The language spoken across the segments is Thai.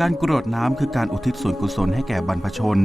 การกรวดน้ำคือการอุทิศส่วนกุศลให้แก่บรรพชน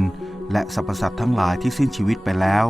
และสรรพสัตว์ทั้งหลายที่สิ้นชีวิตไปแล้ว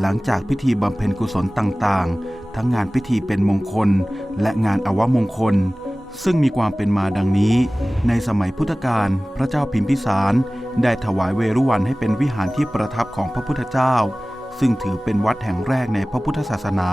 หลังจากพิธีบำเพ็ญกุศลต่างๆ ทั้งงานพิธีเป็นมงคล และงานอวมงคล ซึ่งมีความเป็นมาดังนี้ ในสมัยพุทธกาลพระเจ้าพิมพิสาร ได้ถวายเวรุวันให้เป็นวิหารที่ประทับของพระพุทธเจ้า ซึ่งถือเป็นวัดแห่งแรกในพระพุทธศาสนา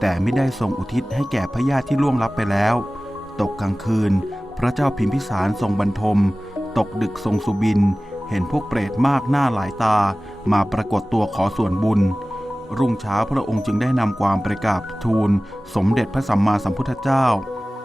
แต่ไม่ได้ทรงอุทิศให้แก่พระญาติที่ล่วงลับไปแล้ว ตกกลางคืน พระเจ้าพิมพิสารทรงบรรทม ตกดึกทรงสุบิน เห็นพวกเปรตมากหน้าหลายตา มาปรากฏตัวขอส่วนบุญ รุ่งเช้าพระองค์จึงได้นำความประกราบทูล สมเด็จพระสัมมาสัมพุทธเจ้า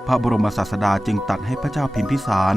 พระบรมศาสดาจึงตัดให้พระเจ้าพิมพิสาร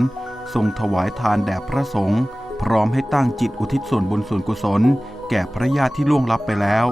ทรงถวายทานแด่พระสงฆ์พร้อมให้ตั้งจิตอุทิศส่วนบุญส่วนกุศล แก่พระญาติที่ล่วงลับไปแล้ว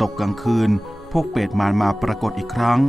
ตกกลางคืน พวกเปรตมารมาปรากฏอีกครั้ง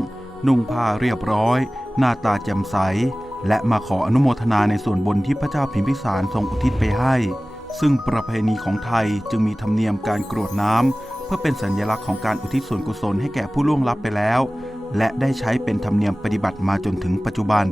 นุ่งผ้าเรียบร้อย หน้าตาแจ่มใส และมาขออนุโมทนาในส่วนบุญที่พระเจ้าพิมพิสารทรงอุทิศไปให้ ซึ่งประเพณีของไทยจึงมีธรรมเนียมการกรวดน้ำเพื่อเป็นสัญลักษณ์ของการอุทิศส่วนกุศลให้แก่ผู้ล่วงลับไปแล้ว และได้ใช้เป็นธรรมเนียมปฏิบัติมาจนถึงปัจจุบัน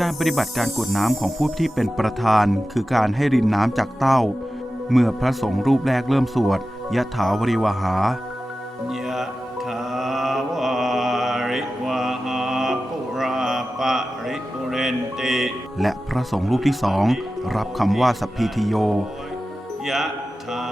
การปฏิบัติการกรวดน้ำของผู้ที่เป็นประธาน คือการให้รินน้ำจากเต้า เมื่อพระสงฆ์รูปแรกเริ่มสวดยะถาวริวหายะ ริปุเรนติและพระสงฆ์รูปที่สองรับคำว่าสัพพีติโยยะถา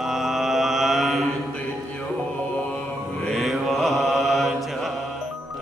ติโยวิวัชา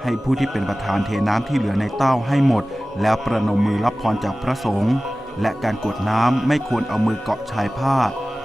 ให้ผู้ที่เป็นประธานเทน้ำที่เหลือในเต้าให้หมด แล้วประนมมือรับพรจากพระสงฆ์และการกรวดน้ำไม่ควรเอามือเกาะชายผ้า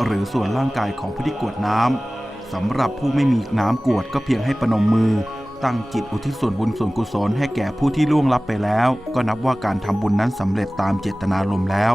หรือส่วนร่างกายของผู้ที่กรวดน้ำสำหรับผู้ไม่มีน้ำกรวดก็เพียงให้ประนมมือ ตั้งจิตอุทิศส่วนบุญส่วนกุศลให้แก่ผู้ที่ล่วงลับไปแล้ว ก็นับว่าการทำบุญนั้นสำเร็จตามเจตนารมณ์แล้ว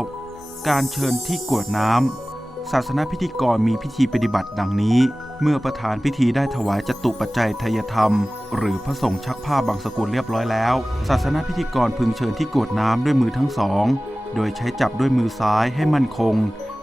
การเชิญที่กวดน้ำศาสนาพิธีกรมีพิธีปฏิบัติดังนี้ เมื่อประธานพิธีได้ถวายจตุปัจจัยทายธรรม หรือพระสงฆ์ชักผ้าบางสกุลเรียบร้อยแล้ว ศาสนาพิธีกรพึงเชิญที่กวดน้ำด้วยมือทั้งสอง โดยใช้จับด้วยมือซ้ายให้มั่นคง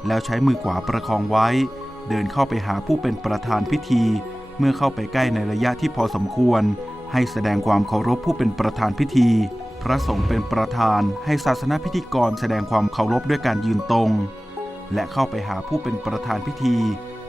แล้วใช้มือขวาประคองไว้ เดินเข้าไปหาผู้เป็นประธานพิธี เมื่อเข้าไปใกล้ในระยะที่พอสมควร ให้แสดงความเคารพผู้เป็นประธานพิธี พระสงฆ์เป็นประธาน ให้ศาสนาพิธีกรแสดงความเคารพด้วยการยืนตรง และเข้าไปหาผู้เป็นประธานพิธี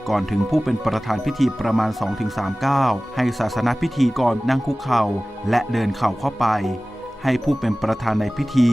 ก่อนถึงผู้เป็นประธานพิธีประมาณ 2-3ก้าวให้ศาสนาพิธีกรนั่งคุกเข่า และเดินเข่าเข้าไป ให้ผู้เป็นประธานในพิธี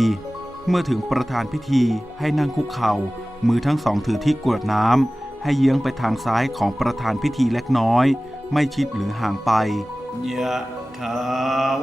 เมื่อถึงประธานพิธีให้นั่งคุกเข่ามือทั้งสองถือที่กรวดน้ำ ให้เยื้องไปทางซ้ายของประธานพิธีเล็กน้อย ไม่ชิดหรือห่างไปยะถา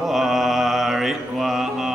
วาริวหา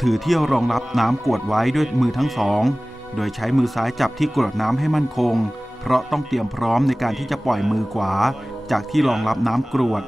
ถือที่รองรับน้ำกรวดไว้ด้วยมือทั้งสอง โดยใช้มือซ้ายจับที่กรวดน้ำให้มั่นคง เพราะต้องเตรียมพร้อมในการที่จะปล่อยมือขวา จากที่รองรับน้ำกรวด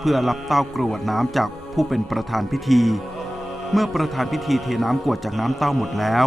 เพื่อรับเต้ากรวดน้ำจากผู้เป็นประธานพิธี เมื่อประธานพิธีเทน้ำกรวดจากน้ำเต้าหมดแล้ว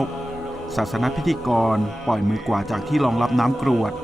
ศาสนพิธีกรปล่อยมือกวาดจากที่รองรับน้ำกรวดเ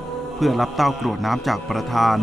พื่อรับเต้ากรวดน้ำจากประธาน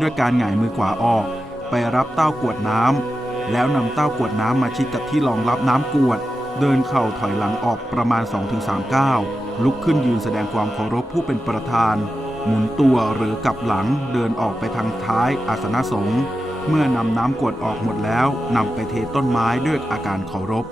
ด้วยการหงายมือขวาออก ไปรับเต้ากรวดน้ำแล้วนำเต้ากรวดน้ำมาชิดกับที่รองรับน้ำกรวด เดินเข่าถอยหลังออกประมาณ 2-3ก้าวลุกขึ้นยืนแสดงความเคารพผู้เป็นประธาน หมุนตัวหรือกลับหลังเดินออกไปทางท้ายอาสนะสงฆ์เมื่อนำน้ำกรวดออกหมดแล้วนำไปเทต้นไม้ด้วยอาการเคารพ